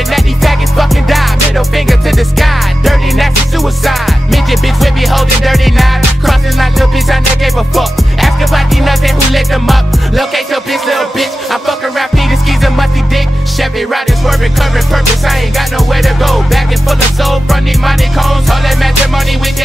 hoping that these faggots fucking die. Middle finger to the sky, dirty, nasty suicide. Midget bitch we be holding dirty knives. Crossing like little bitch, I never gave a fuck. Ask about these nuts and who lit them up. Locate your bitch, little bitch. I'm fucking rap feet and skis and musty dick. Chevy riding, swerving, covering purpose. I ain't got nowhere to go. Back and full of soul from these money cones. All that matching money with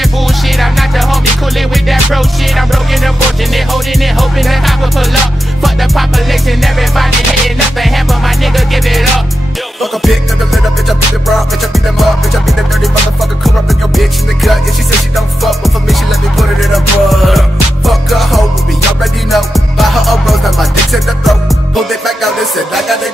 Fuck a pig, never let a bitch, I beat them raw, bitch, I beat them up, bitch, I beat them dirty motherfucker, come up in your bitch in the cut. Yeah, she said she don't fuck, but for me, she let me put it in a butt. Fuck a hoe me, already know. Buy her a rose, now my dick's in the throat. Pulled it back out and said, I gotta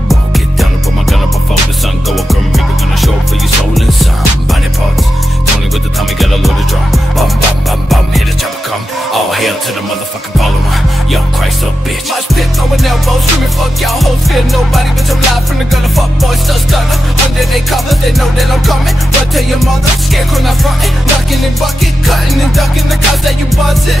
to the motherfucking follower. Yo, Christ up, bitch. My spit throwing elbows, screaming fuck y'all hoes, fear nobody, bitch I'm live from the gutter, fuck boys, still stunner Under they cover, they know that I'm coming. But tell your mother, scarecrow not frontin' Knocking and bucket, cutting and ducking the cops that you buzzing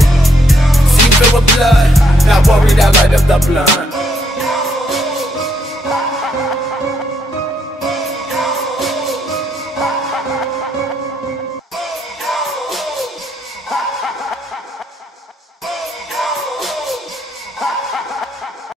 See filled with blood, not worried I light up the blunt